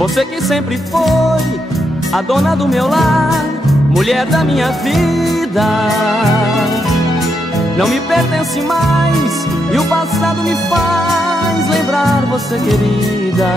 Você que sempre foi a dona do meu lar, mulher da minha vida. Não me pertence mais e o passado me faz lembrar você, querida.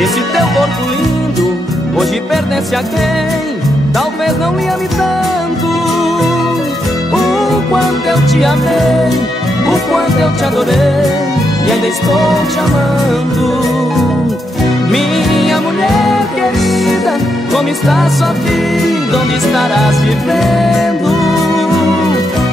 Esse teu corpo lindo hoje pertence a quem talvez não me ame tanto. O quanto eu te amei, o quanto eu te adorei e ainda estou te amando. Como está sua vida? Onde estarás vivendo?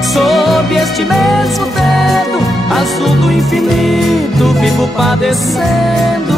Sob este mesmo teto, azul do infinito, vivo padecendo.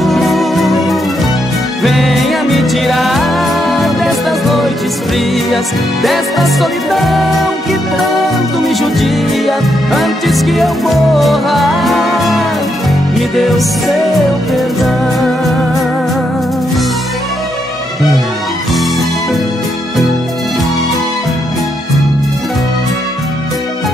Venha me tirar destas noites frias, desta solidão que tanto me judia, antes que eu morra. Me o seu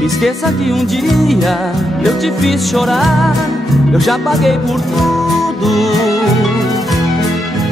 Esqueça que um dia eu te fiz chorar, eu já paguei por tudo.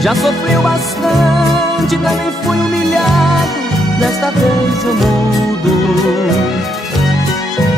Já sofreu bastante, também fui humilhado, desta vez eu mudo.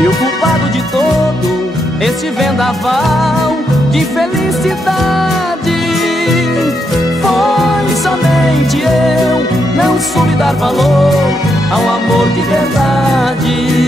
E o culpado de todo esse vendaval de felicidade foi somente eu, não soube dar valor ao amor de verdade.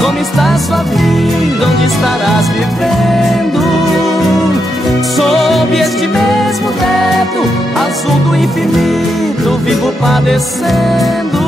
Como está sua vida? Onde estarás vivendo? Sob este mesmo teto, azul do infinito, vivo padecendo.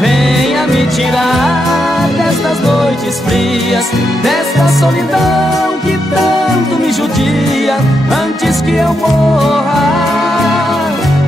Venha me tirar destas noites frias, desta solidão que tanto me judia, antes que eu morra.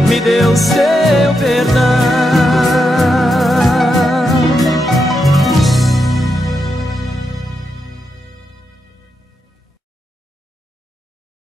Me o seu perdão.